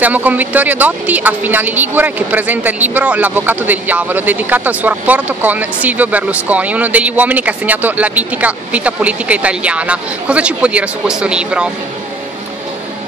Siamo con Vittorio Dotti a Finale Ligure che presenta il libro L'Avvocato del Diavolo, dedicato al suo rapporto con Silvio Berlusconi, uno degli uomini che ha segnato la vitica, vita politica italiana. Cosa ci può dire su questo libro?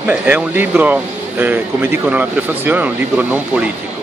Beh, è un libro, eh, come dicono nella prefazione, è un libro non politico,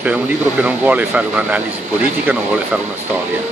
cioè è un libro che non vuole fare un'analisi politica, non vuole fare una storia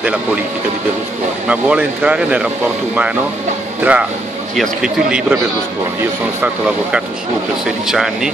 della politica di Berlusconi, ma vuole entrare nel rapporto umano tra chi ha scritto il libro è Berlusconi. Io sono stato l'avvocato suo per 16 anni,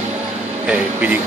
eh, quindi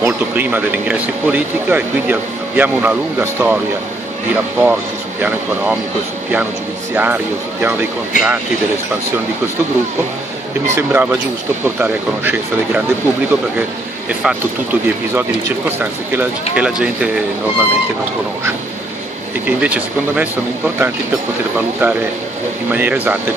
molto prima dell'ingresso in politica e quindi abbiamo una lunga storia di rapporti sul piano economico, sul piano giudiziario, sul piano dei contratti, dell'espansione di questo gruppo e mi sembrava giusto portare a conoscenza del grande pubblico perché è fatto tutto di episodi e di circostanze che la, che la gente normalmente non conosce e che invece secondo me sono importanti per poter valutare in maniera esatta il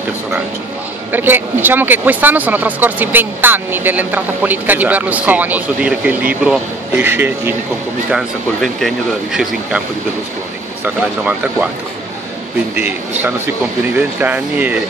personaggio. Perché diciamo che quest'anno sono trascorsi vent'anni dell'entrata politica esatto, di Berlusconi. Sì, posso dire che il libro esce in concomitanza col ventennio della discesa in campo di Berlusconi, che è stata nel 94. Quindi quest'anno si compiono i vent'anni e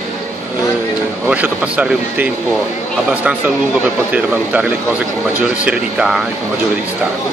eh, ho lasciato passare un tempo abbastanza lungo per poter valutare le cose con maggiore serenità e con maggiore distacco.